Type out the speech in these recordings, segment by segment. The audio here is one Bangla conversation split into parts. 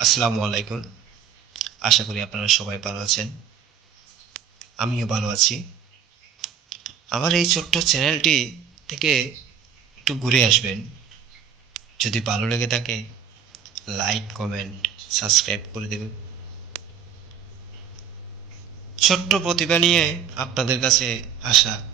আসসালামু আলাইকুম। আশা করি আপনারা সবাই ভালো আছেন। আমিও ভালো আছি। আমার এই ছোট্ট চ্যানেলটি থেকে একটু ঘুরে আসবেন। যদি ভালো লেগে থাকে, লাইক, কমেন্ট, সাবস্ক্রাইব করে দেবেন। ছোট্ট প্রতিভা নিয়ে আপনাদের কাছে আসা।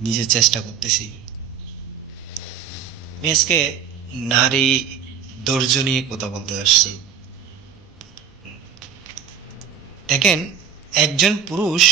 নিজের চেষ্টা করতেছি। আজকে নারী ধৈর্য নিয়ে কথা বলতে আসছি। দেখেন, একজন পুরুষ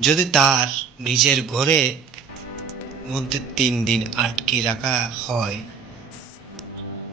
যদি তার নিজের ঘরে মধ্যে তিন দিন আটকে রাখা হয়,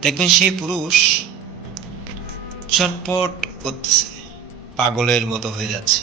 দেখবেন সেই পুরুষ চটপট করতেছে, পাগলের মতো হয়ে যাচ্ছে।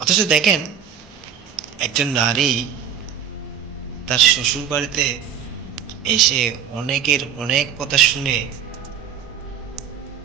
অথচ দেখেন, একজন নারী তার শ্বশুর বাড়িতে এসে অনেকের অনেক কথা শুনে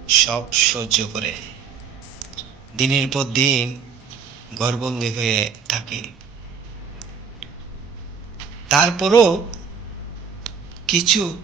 সব সহ্য করে। দিনের পর দিন ঘরবন্দি হয়ে থাকে। তারপরও কিছু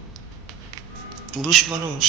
পুরুষ মানুষ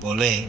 বলে,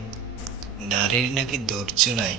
নারীর নাকি ধৈর্য নাই।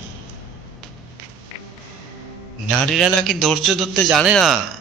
নারীরা নাকি ধৈর্য ধরতে জানে না।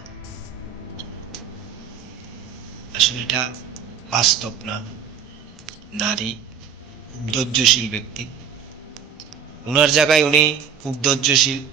আসলে এটা বাস্তব না। নারী, ধৈর্যশীল ব্যক্তি। ওনার জায়গায় উনি খুব ধৈর্যশীল।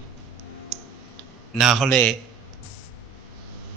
না হলে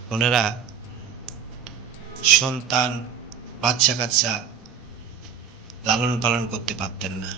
ওনারা সন্তান বাচ্চা কাচ্চা লালন পালন করতে পারতেন না।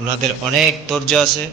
ওনাদের অনেক ধৈর্য আছে।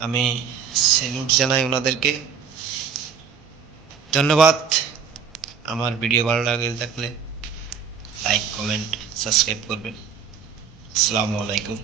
আমি সেলুট জানাই ওনাদেরকে ধন্যবাদ। আমার ভিডিও ভালো লাগে থাকলে লাইক কমেন্ট সাবস্ক্রাইব করবেন। আসসালামু আলাইকুম।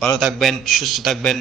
ভালো থাকবেন, সুস্থ থাকবেন।